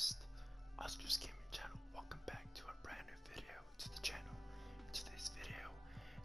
Oscar's Gaming Channel. Welcome back to a brand new video to the channel. In today's video,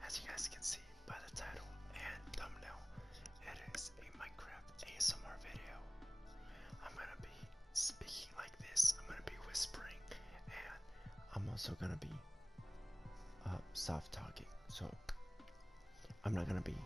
as you guys can see by the title and thumbnail, it is a Minecraft ASMR video. I'm gonna be speaking like this, I'm gonna be whispering, and I'm also gonna be uh, soft talking. So I'm not gonna be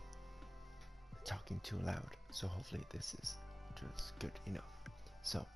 talking too loud. So hopefully this is just good enough. So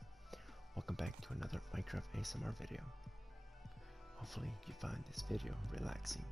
welcome back to another Minecraft ASMR video. Hopefully you find this video relaxing.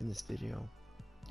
In this video,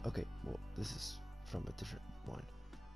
okay, well this is from a different one.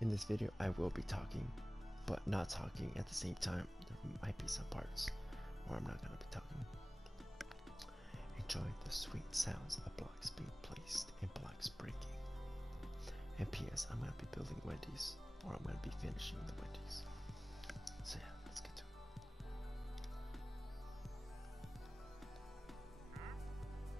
In this video I will be talking, but not talking at the same time. There might be some parts where I'm not gonna be talking. Enjoy the sweet sounds of blocks being placed and blocks breaking. And P.S. I'm gonna be building Wendy's, or I'm gonna be finishing the Wendy's.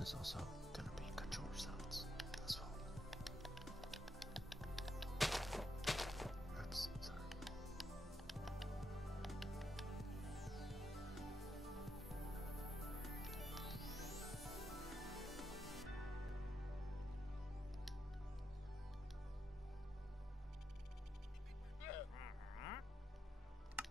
There's also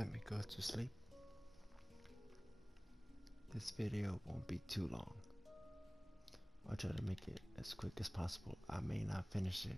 let me go to sleep. This video won't be too long. I'll try to make it as quick as possible. I may not finish it.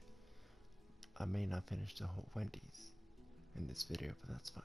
I may not finish the whole Wendy's in this video, but that's fine.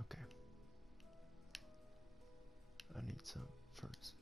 Okay. I need some fruits.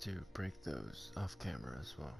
To break those off camera as well.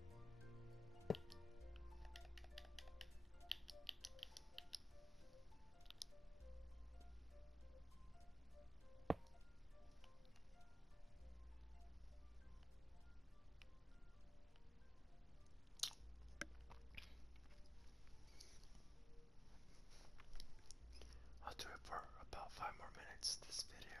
Minutes this video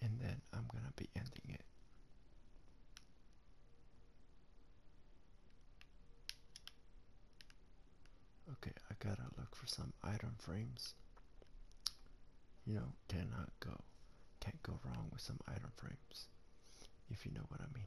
and then I'm gonna be ending it. Okay, I gotta look for some item frames. You know, cannot go, can't go wrong with some item frames, if you know what I mean.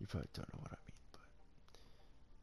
You probably don't know what I mean,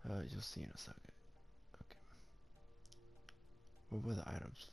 but uh, you'll see in a second. Okay. What were the items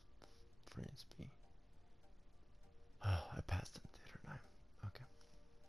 be? I passed them, didn't I? Okay.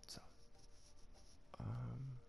So, um,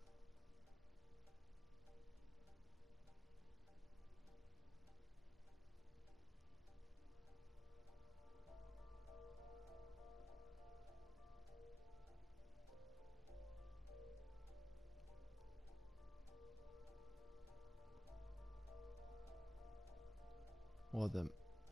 well then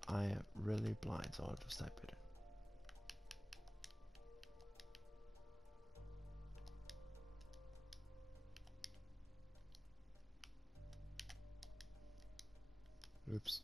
I am really blind, so I'll just type it in. Oops.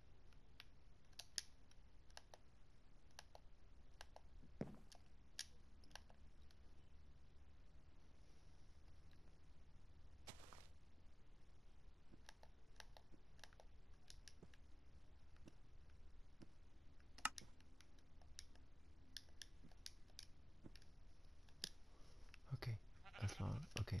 Okay, as long okay.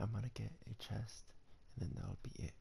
I'm gonna get a chest and then that'll be it.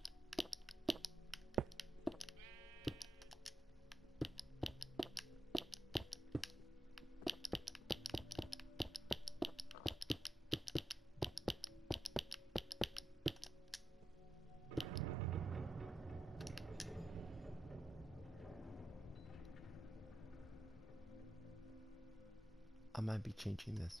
Changing this.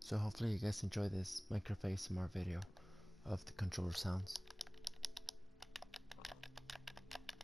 So hopefully you guys enjoy this Minecraft ASMR video of the controller sounds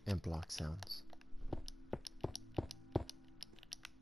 and block sounds.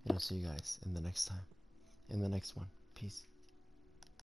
And I'll see you guys in the next time. In the next one. Peace.